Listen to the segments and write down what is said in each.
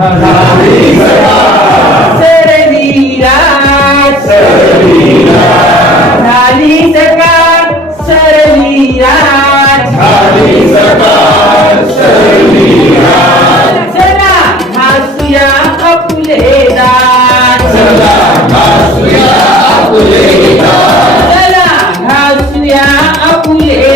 آمين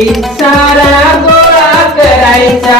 सारा गोळा करायचा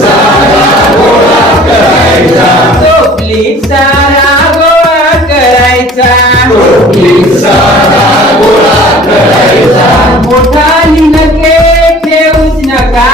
सारा गोळा करायचा टोपली सारा गोळा करायचा तो सारा गोळा करायचा मोठा लिनके ठेवूच नका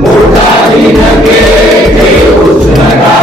मोठा लिनके ठेवूच नका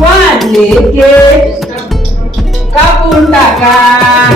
वाढले के कापून टाका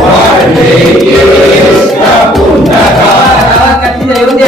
वाढले के कापून टाका 感觉有点。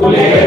Kule